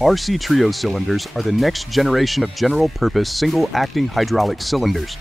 RC Trio cylinders are the next generation of general-purpose single-acting hydraulic cylinders.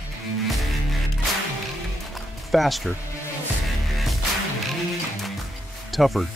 Faster. Tougher.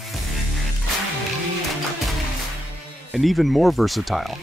And even more versatile.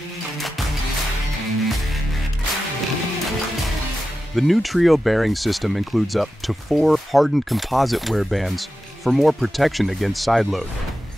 The new Trio bearing system includes up to four hardened composite wear bands for more protection against side load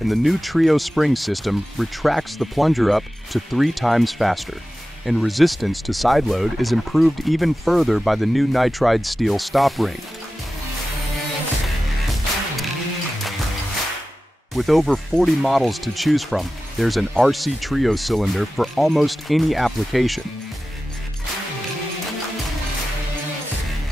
and the new Trio spring system retracts the plunger up to three times faster. And resistance to side load is improved even further by the new nitride steel stop ring. With over 40 models to choose from, there's an RC Trio cylinder for almost any application.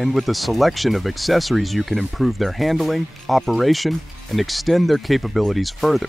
And with a selection of accessories you can improve their handling, operation, and extend their capabilities further.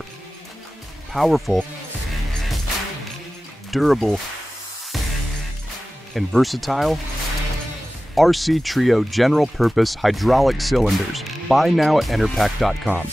Powerful, durable, and versatile, RC Trio General Purpose Hydraulic Cylinders. Buy now at Enerpac.com.